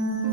Mm-hmm.